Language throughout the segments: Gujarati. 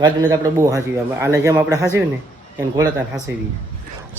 ગાડીને તો આપણે બહુ હાંસવી. આને જેમ આપણે હાંસવી ને એને ઘોડા તાને હાંસવી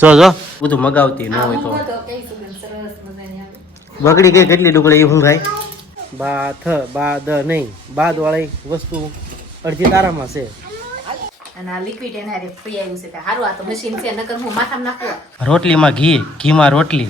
જો જો બધું મગાવતી ન હોય તો. બગડી ગઈ કેટલી ડુંગળી એ હું ભાઈ બા થ બા દ નહીં બાદ વાળી વસ્તુ અડધી તારામાં છે. અને આ લિક્વિડ એના હારે ફ્રી આવ્યું છે. હારું આ તો મશીન છે નકર હું માથામાં નાખું. રોટલીમાં ઘી ઘીમાં રોટલી.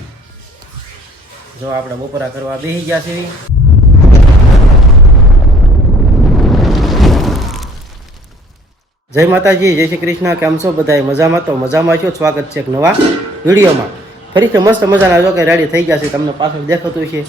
જો આપણે બપોરા કરવા બેસી ગયા છે જય માતાજી, જય શ્રી કૃષ્ણ. કેમ છો બધા મજામાં તો મજામાં છો? સ્વાગત છે એક નવા વિડીયોમાં. ફરીથી મસ્ત મજાના જો કે રેડી થઈ ગયા છે. તમને પાછળ દેખાતું છે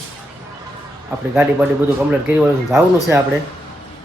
આપણી ગાડી બાડી બધું કમ્પ્લીટ કરી વળું જવાનું છે આપણે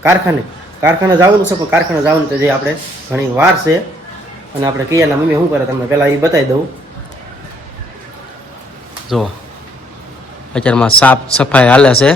કારખાને. કારખાને જવાનું છે, પણ કારખાને જવાનું તો જે આપણે ઘણી વાર છે. અને આપણે કૈયાના મમ્મી શું કરે તમને પહેલાં એ બતાવી દઉં. જો, અત્યારમાં સાફ સફાઈ હાલે છે.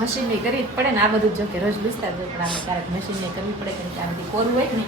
મશીનની કરવી જ પડે ને આ બધું જો કે રોજ લૂસતા જ પણ આમાં ક્યારેક મશીનની કરવી પડે કારણ કે આનાથી કોરું હોય ને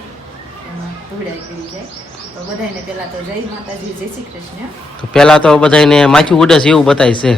એમાં ધૂળાઈ કરી જાય. તો બધાને પહેલાં તો જય માતાજી જય શ્રી કૃષ્ણ. તો પહેલાં તો બધાને માખી ઉડે છે એવું બતાય છે.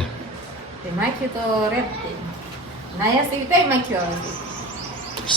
તે માખી તો રેપ નાયા સીવી તઈ માખ્યું આવે છે.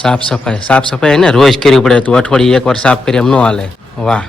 સાફ સફાઈ સાફ સફાઈ ને રોજ કરવી પડે તું અઠવાડિયે એકવાર સાફ કરી એમ ન હાલે. વાહ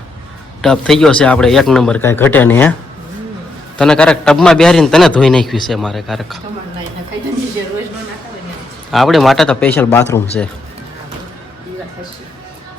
ટબ થઈ ગયો છે આપણે એક નંબર કાંઈ ઘટે નહીં હે? તને ક્યારેક ટબમાં બેહારીને તને ધોઈ નાખ્યું છે મારે ક્યારેક. આપણે માટે તો સ્પેશિયલ બાથરૂમ છે.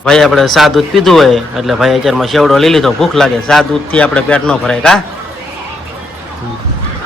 ભાઈ આપણે સા દૂધ પીધું હોય એટલે ભાઈ અત્યારમાં શેવડો લઈ લીધો ભૂખ લાગે. સા દૂધથી આપણે પેટ ન ભરાય કા?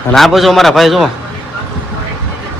અને આ બધું અમારા ભાઈ જો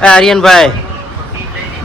એ આર્યનભાઈ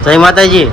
જય માતાજી.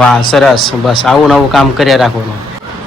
વાહ સરસ. બસ આવું નવું કામ કર્યા રાખવાનું.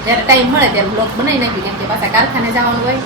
જ્યારે ટાઈમ મળે ત્યારે બ્લોગ બનાવી નાખી કેમ કે પાછા કારખાને જવાનું હોય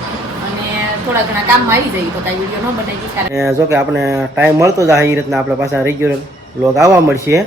અને થોડા ઘણા કામમાં આવી જાય, તો કાંઈ વીડિયો ન બનાવી કારણ. જો કે આપણે ટાઈમ મળતો જાય એ રીતના આપણે પાછા રેગ્યુલર લોગ આવવા મળશે.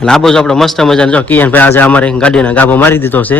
અને આ બાજુ આપણે મસ્ત મજાને જો કિયન આજે અમારે ગાડીના ગાભો મારી દીધો છે.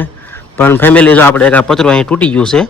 પણ ફેમિલી જો આપણે એક અહીં તૂટી ગયું છે.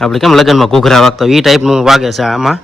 આપણે કેમ લગ્નમાં ઘૂઘરા વાગતો એ ટાઈપનું વાગે છે આમાં.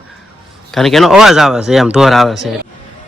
કારણ કે એનો અવાજ આવે છે, એમ ધોર આવે છે.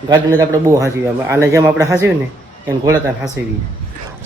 ગાડીને તો આપણે બહુ હાંસવી આને જેમ આપણે હાંસવી ને એને ઘોડે તાને હાંસવી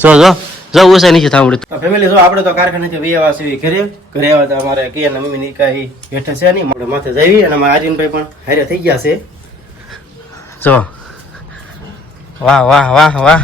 જો જો જો ઉસાઈ નીચે થાંભળી. ફેમિલી જો આપણે તો કારખાને વી વિયાવા છીએ ઘરે ઘરે આવ્યા તો અમારે કિયાના મમ્મીની કાંઈ હેઠે છે નહીં મારે માથે જઈ અને અમારા આર્યનભાઈ પણ હારે થઈ ગયા છે. જો. વાહ વાહ વાહ વાહ.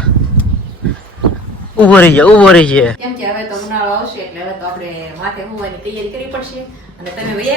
ઊભો રહી જાય ઊભો રહી જાય કેમ કે હવે તો ઉનાળો આવશે એટલે હવે તો આપણે માથે હોવાની તૈયારી કરવી પડશે. અને તમે ને.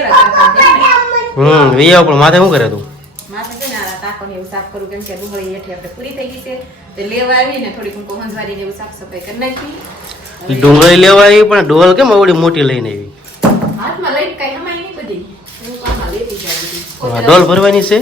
હમ વી પણ માથે શું કરે તું? ટાંકોને એવું સાફ કરું કેમ કે ડુંગળી એઠી આપણે પૂરી થઈ ગઈ છે. તો લેવા આવીને થોડીક હું કોહંજવારી એવું સાફ સફાઈ કરી નાખી. ડુંગળી લેવા આવી પણ ડોલ કેમ આવડી મોટી લઈને આવી? હાથમાં લઈને કઈ હમાય નહીં બધી. હું કામમાં લેતી જાઉં ડોલ ભરવાની છે?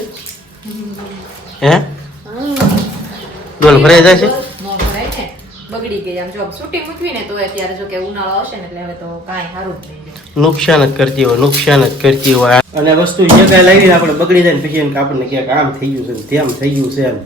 હે. ડોલ ભરાઈ જાય છે? બગડી ગઈ આમ જો છૂટી મૂકવી ને તો અત્યારે જો કે ઉનાળો આવશે ને એટલે હવે તો કાંઈ સારું જ નહીં. નુકસાન જ કરતી હોય નુકસાન જ કરતી હોય. અને વસ્તુ જે કાંઈ લાવીને આપણે બગડી જાય ને પછી એમ કે આપણને ક્યાંક આમ થઈ ગયું છે ને તેમ થઈ ગયું છે એમ.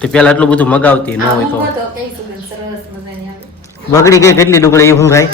તો પેલા એટલું બધું મગાવતી ન હોય તો. ઊંઘો તો કઈ સુગંધ સરસ મજાની આવે. બગડી ગઈ કેટલી ડુકડી એ હું ભાઈ?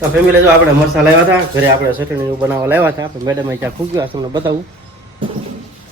તો ફેમિલી જો આપણે મરસા લાવ્યા હતા ઘરે આપણે ચટણી એવું બનાવવા લાવ્યા હતા પણ મેડમ ત્યાં ખૂગ્યો તમને બતાવું.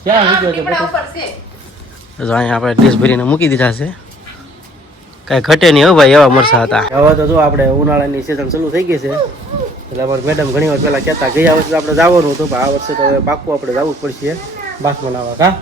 ક્યાં મૂક્યો છે. અહીંયા આપણે ડીશ ભરીને મૂકી દીધા છે. કાંઈ ઘટે નહીં હો ભાઈ એવા મરસા હતા. હવે તો જો આપણે ઉનાળાની સિઝન ચાલુ થઈ ગઈ છે. એટલે અમારે મેડમ ઘણી વાર પહેલાં કહેતા ગયા વર્ષે આપણે જવાનું હતું આ વર્ષે તો હવે પાકું આપણે જવું પડશે. બાથ બનાવવા કા?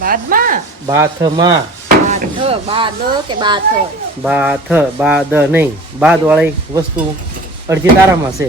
બાદમાં બાથમાં બાથ બાદ કે બાથ બાથ બાદ નહીં. બાદ વાળી વસ્તુ અડધી તારામાં છે.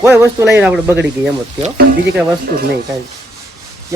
કોઈ વસ્તુ લઈને આપણે બગડી ગઈ એમ જ કહો બીજી કઈ વસ્તુ જ નહીં કાંઈ.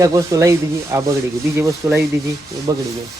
એક વસ્તુ લઈ દીધી આ બગડી ગઈ. બીજી વસ્તુ લઈ દીધી એ બગડી ગઈ.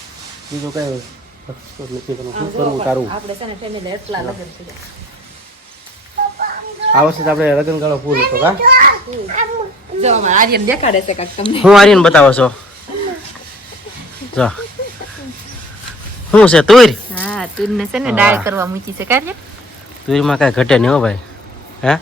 બીજું કઈ તારું? આપણે છે ને ફેમિલી એટલા લગન છે. આ વર્ષે આપણે લગ્ન ગાળો પૂરો હતો કા? જો અમારા આર્યન દેખાડે છે કાંઈક તમને. હું આર્યન બતાવો છો? જો. શું છે તુર? હા તુરને છે ને વાહ. કરવા મૂકી છે કાર્ય તુરમાં કાંઈ ઘટે નહીં હો ભાઈ. હે?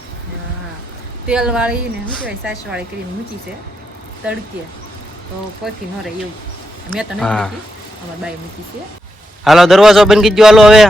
તેલ વાળી ને શું કહેવાય સાસ વાળી કરીને મૂકી છે. તડકે. તો કોઈથી ન રહે એવું. મેં તો નથી. મૂકી. અમારી બાઈ મૂકી છે. હાલો દરવાજો બંધ કીધો હાલો હવે.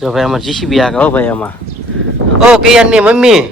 જો ભાઈ અમારે જીસીબી આગળ હો ભાઈ આમાં. ઓ કૈયાની મમ્મી.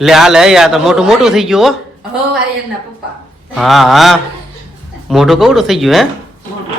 લે હાલે આ તો મોટું મોટું થઈ ગયું હો. હો હા હા. મોટું કવડું થઈ ગયું હે?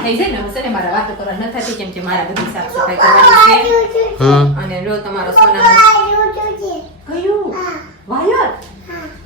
થઈ જાય ને હવે ને મારા વાતો કરવા ન થતી કેમ કે મારા બધી સાફ સફાઈ કરવાની છે. હમ. અને જો તમારો સોનાનો. કયું? વાયર?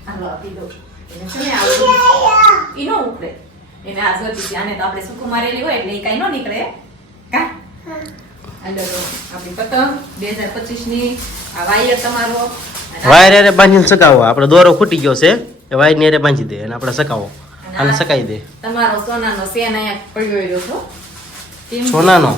હાલો આપી દો એને છે આવું ઈ ઉપડે. એને આ જોતી. આને તો આપણે સૂકું મારેલી હોય એટલે ઈ કાંઈ નો નીકળે. વાયર તમારો. અને આ- વાયર હારે બાંધીને સકાવો. આપણે દોરો ખૂટી ગયો છે. એ વાયરની હારે બાંધી દે અને આપણે સકાવો. અને સકાઈ દે. તમારો સોનાનો સેન અહીંયા પડ્યો રહ્યો છો. સોનાનો?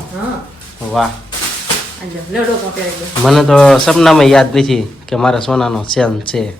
વાહ. હાલો લડો પણ પહેરી દો મને તો સપનામાં યાદ નથી કે મારા સોનાનો સેન છે.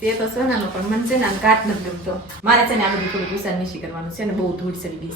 તે તો સોનાનો પણ મને છે ને કાટ નથી ગમતો. મારે છે ને આ બધું થોડું ગુસ્સા નીચી કરવાનું છે ને બહુ ધૂળ ચડી ગઈ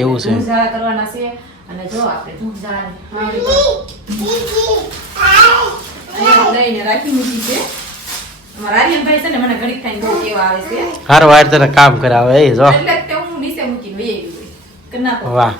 એવું છે. કરવાના છે. અને જો આપણે દઈને રાખી મૂકી છે. અમારા આર્યનભાઈ છે ને મને ઘડીક ખાઈને બહુ કેવા આવે છે. હાર વાયર તને કામ કરાવે એ જો. એટલે તે હું નીચે મૂકીને વહી. આવી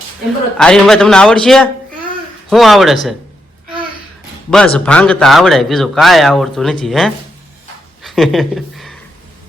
આર્યનભાઈ તમને આવડશે? શું આવડે છે? બસ ભાંગતા આવડે બીજું કાંઈ આવડતું નથી હે?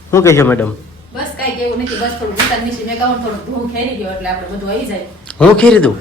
શું કહે છે મેડમ બસ કાંઈ કેવું નથી બસ થોડું નીચે મેં કહું થોડું ધૂમ ખેરી ગયો એટલે આપણે બધું આવી જાય. હું ખીરી દઉં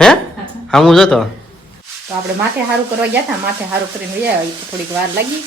હે? હા હું જતો. તો આપણે માથે સારું કરવા ગયા હતા માથે સારું કરીને ગયા થોડીક વાર લાગી.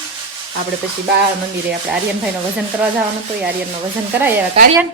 આપણે પછી બાળ મંદિરે આપણે આર્યનભાઈનો વજન કરવા જવાનું હતું, એ આર્યનનો વજન કરાય. એવા આર્યન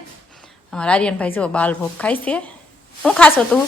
અમારા આર્યનભાઈ જો બાલ ભોગ ખાય છે. શું ખાશો તું?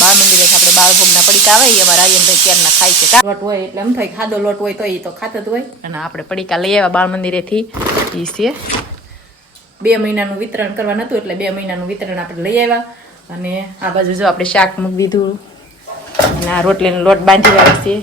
બાળ મંદિરે આપણે બાળ ભોગના પડીકા આવે અમારા આર્યનભાઈ ક્યારના ખાય છે. લોટ હોય એટલે એમ થાય ખાધો લોટ હોય તો એ તો ખાતો હોય. અને આપણે પડીકા લઈ આવ્યા બાળ મંદિરેથી. એ છે. બે મહિનાનું વિતરણ કરવા નતું એટલે બે મહિનાનું વિતરણ આપણે લઈ આવ્યા. અને આ બાજુ જો આપણે શાક મૂકી દીધું. અને આ રોટલીનો લોટ બાંધી રહ્યા છીએ.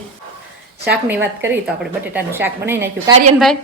શાકની વાત કરી તો આપણે બટેટાનું શાક બનાવી નાખ્યું. કાર્યનભાઈ,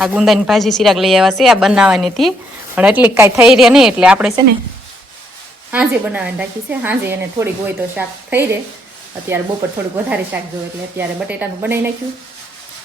આ ગુંદાની ભાજી સિરાગ લઈ આવ્યા છે, આ બનાવવાની હતી. પણ એટલી કાંઈ થઈ રહે નહીં, એટલે આપણે છે ને હાંજે બનાવવાની રાખી છે. હાંજે એને થોડીક હોય તો શાક થઈ રહે. અત્યારે બપોર થોડુંક વધારે શાક જોઈએ એટલે અત્યારે બટેટાનું બનાવી નાખ્યું.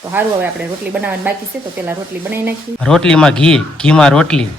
તો સારું હવે આપણે રોટલી બનાવવાની બાકી છે તો પહેલાં રોટલી બનાવી નાખી રોટલીમાં ઘી ઘીમાં રોટલી.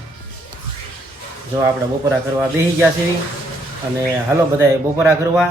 જો આપણે બપોરા કરવા બેસી ગયા છે. અને હાલો બધા બપોરા કરવા.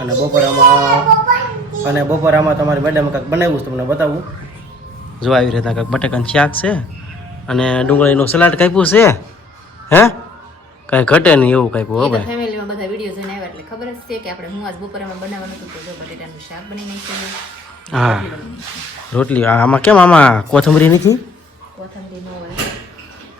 અને બપોરામાં અને બપોરામાં તમારી મેડમ કાંઈક બનાવ્યું છે તમને બતાવું. જો આવી રીતના કાંઈક બટાકાનું શાક છે. અને ડુંગળીનું સલાડ કાપ્યું છે. હે? કાંઈ ઘટે નહીં એવું કાપ્યું હો ભાઈ. ફેમિલીમાં બધા વીડિયો જોઈને આવ્યા એટલે ખબર જ છે કે આપણે હું આજ બપોરમાં બનાવવાનું હતું તો જો બટેટાનું શાક બની નાખ્યું હા. રોટલી આમાં કેમ આમાં કોથમરી નથી?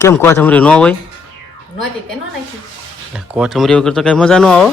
કેમ કોથમરી ન હોય? કોથમરી વગર તો કઈ મજા ન આવે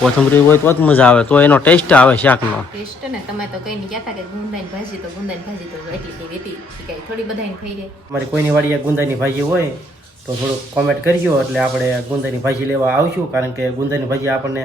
કોથમરી હોય તો જ મજા આવે તો એનો ટેસ્ટ આવે શાકનો. ટેસ્ટ ને તમે તો કઈ નહીં કહેતા કે ગુંદાની ભાજી તો ગુંદાની ભાજી તો એટલી વેતી કઈ થોડી બધાને ખાઈ જાય. મારી કોઈની વાડીએ ગુંદાની ભાજી હોય તો થોડુંક કોમેન્ટ કરજો એટલે આપણે ગુંદાની ભાજી લેવા આવશું કારણ કે ગુંદાની ભાજી આપણને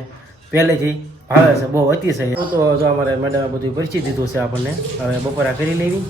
પહેલેથી ભાવે છે બહુ અતિશય હું તો જો અમારે મેડમે બધું પરિચિત દીધું છે આપણને. હવે બપોરા કરી લેવી.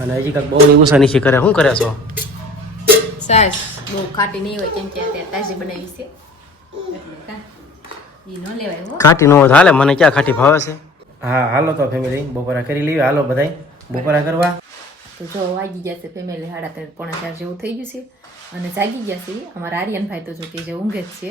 અને હજી કાંઈક બહુ ઉષા નીચે કરે. શું કરે છો? સાસ બહુ ખાટી નહીં હોય કેમ કે અત્યારે તાજી બનાવી છે. એટલે કાં ઈ ન લેવાય હો. ખાટી ન હોય તો હાલે મને ક્યાં ખાટી ભાવે છે? હા હાલો તો ફેમિલી બપોરા કરી લેવી. હાલો બધાય. બપોરા કરવા. તો જો વાગી ગયા છે ફેમિલી સાડા ત્રણ પોણા ચાર જેવું થઈ ગયું છે. અને જાગી ગયા છે. અમારા આર્યનભાઈ તો જો કે જે ઊંઘે જ છે.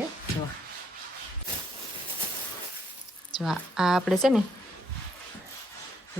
જો આ આપણે છે ને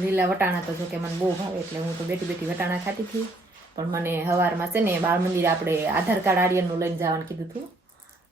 લીલા વટાણા તો જો કે મને બહુ ભાવે એટલે હું તો બેઠી બેઠી વટાણા ખાતી હતી. પણ મને સવારમાં છે ને બાળ મંદિર આપણે આધાર કાર્ડ આર્યનનું લઈને જવાનું કીધું હતું.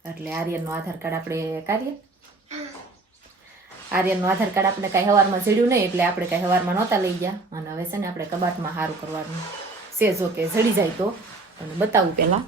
એટલે આર્યનનું આધાર કાર્ડ આપણે કાઢીએ. આર્યનનું આધાર કાર્ડ આપણે કાંઈ હવારમાં જડ્યું નહીં એટલે આપણે કાંઈ હવારમાં નહોતા લઈ ગયા. અને હવે છે ને આપણે કબાટમાં સારું કરવાનું. છે જો કે જડી જાય તો. અને બતાવું પહેલાં.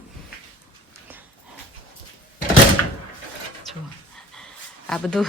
આ બધું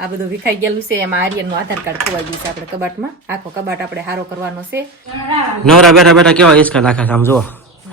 આ બધું વિખાઈ ગયેલું છે એમાં આર્યનનું આધાર કાર્ડ ખોવાઈ ગયું છે આપણે કબાટમાં. આખો કબાટ આપણે સારો કરવાનો છે. નવરા બેઠા બેઠા કેવા હિંચકા નાખે છે આમ જો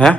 હે?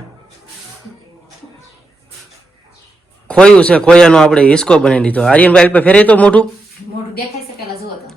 ખોયું છે ખોયાનો આપણે હિસકો બનાવી દીધો. આર્યનભાઈ અલ્પા ફેરે તો મોટું મોઢું દેખાય છે પેલા જુઓ તો.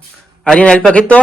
આર્યન અલ્પા કીધો?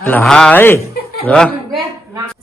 એટલે હા એ.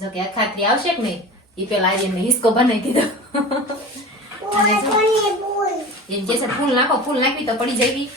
જો કે ખાતરી આવશે કે નહીં? ઈ પેલા આર્યનને હિસકો બનાવી દીધો. એમ કે છે ફૂલ નાખો ફૂલ નાખવી તો પડી જવી.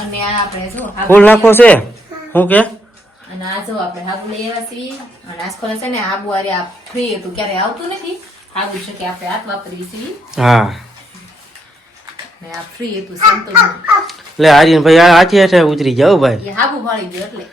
અને આ આપણે શું ફૂલ નાખો છે. હું કે? અને આ જો આપણે હાબુ લઈ આવ્યા છીએ. અને આજ ખોલે છે ને હાબુ અરે આ ફ્રી હતું ક્યારે આવતું નથી. હાબુ છે કે આપણે હાથ વાપરીએ છીએ. હા. ને આ ફ્રી હતું સંતોષનું એટલે આર્યનભાઈ આ હાથે હાથે ઉતરી જાવ ભાઈ. એ હાબુ ભાળી ગયો એટલે.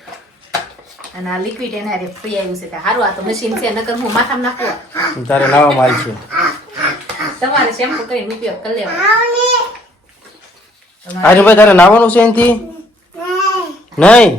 અને આ લિક્વિડ એના હારે ફ્રી આવ્યું છે કે સારું આ તો મશીન છે નકર હું માથામાં નાખું. તારે નાવા માલ છે. તમારે શેમ્પુ કરીને ઉપયોગ કરી લેવાનો. ભાઈ તારે નાવાનું છે એનથી? નહીં?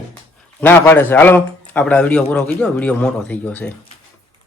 ના પાડે છે. હાલો આપણે આ વીડિયો પૂરો કીધો વીડિયો મોટો થઈ ગયો છે.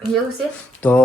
એવું છે? તો?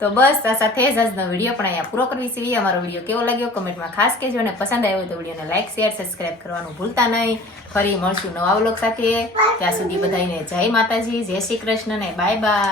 તો બસ આ સાથે જ આજનો વીડિયો પણ અહીંયા પૂરો કરવી છે અમારો વીડિયો કેવો લાગ્યો કમેન્ટમાં ખાસ કહેજો અને પસંદ આવ્યો તો વિડીયોને લાઈક શેર સબસ્ક્રાઇબ કરવાનું ભૂલતા નહીં. ફરી મળશું નવા વ્લોગ સાથે. ત્યાં સુધી બધાને જય માતાજી જય શ્રી કૃષ્ણ ને બાય બાય